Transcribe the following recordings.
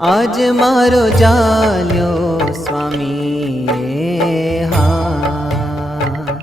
આજ મારો ચાલ્યો સ્વામી હા.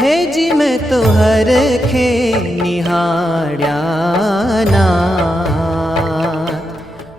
હેજી મેં તો હરખે નિહાળ્યા ના.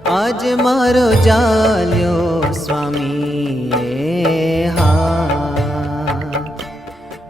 આજ મારો ચાલ્યો સ્વામી હા.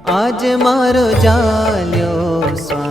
આજ મારો ચાલ્યો સ્વામી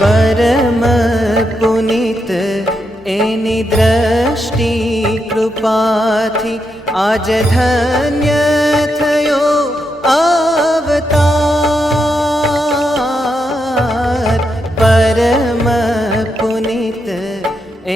परम पुनित, एनि दृष्टि कृपाथि, आज धन्य थयो अवतार। परम पुनित,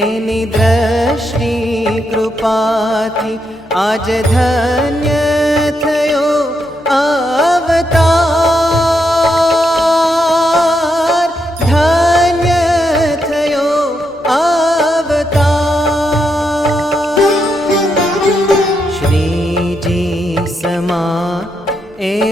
एनी दृष्टि कृपाथि, आज धन्य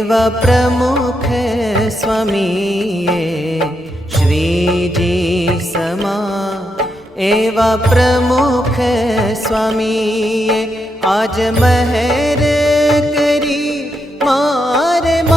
सेवा प्रमुख स्वामी श्रीजी समा एवा प्रमुख स्वामी आज महर करी मार मार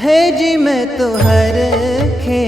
है जी, मैं तुहर हर खे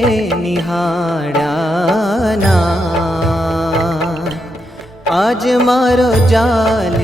निहाड़ाना आज मारो जाल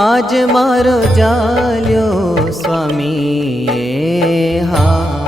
આજ મારો જાલ્યો સ્વામીએ હાથ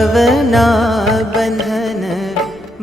ભવના બંધન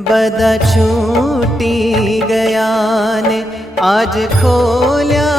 બધા છૂટી ગયા ને आज खोलिया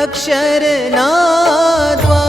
अक्षर द्वार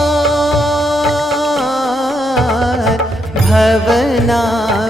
भवना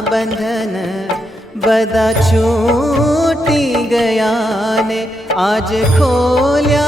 बंधन बदा छूटी गया ने। आज खोलिया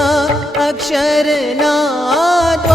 अक्षर द्वार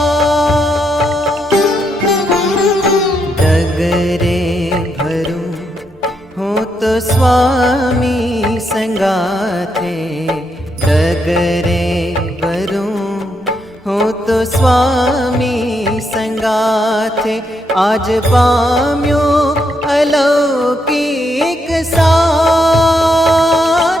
તો સ્વામી સંગાથે આજ પામ્યો અલૌકિક સાર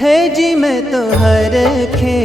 હેજી મેં તો હર ખે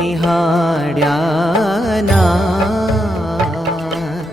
નિહાળ્યા નાથ.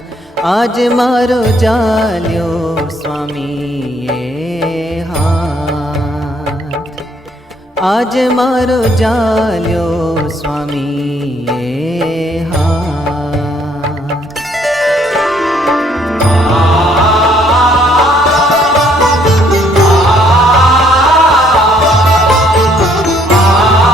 આજ મારો જાલ્યો સ્વામીએ હાથ આજ મારો જાલ્યો સ્વામીએ हाँ।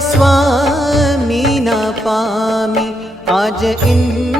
स्वामी न पामी आज इन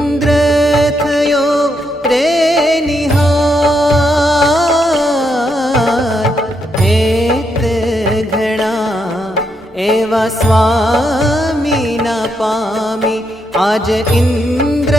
એવા સ્વામીના પામી આજ ઇન્દ્ર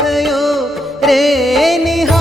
થયો રે નિહાર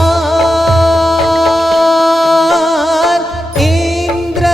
ઇન્દ્ર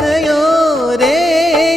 થયો રે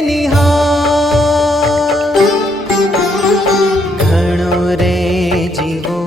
નિહાર ઘણો રે જીવો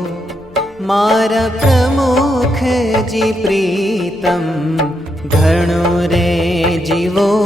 મારા પ્રમુખજી પ્રીતમ ઘણો રે જીવો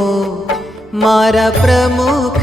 मारा प्रमुख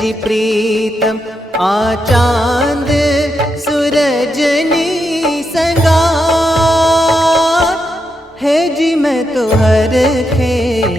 जी प्रीतम, आ चाँद सूरजनी संगा है जी, मैं तो हर खे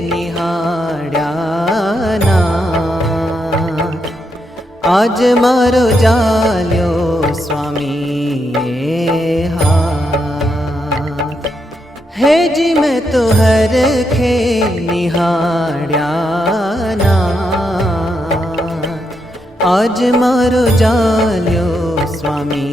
निहाड़ाना आज मारो जालो स्वामी। है जी, मैं तो हर खे निहाड़ा ना। आज मारो जाल्यो स्वामी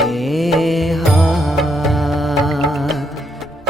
ये हाथ।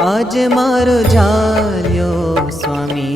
आज मारो जाल्यो स्वामी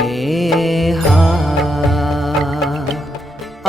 ये हाथ।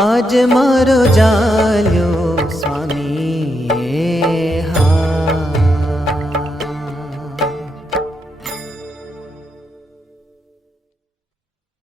आज मारो जाल्यो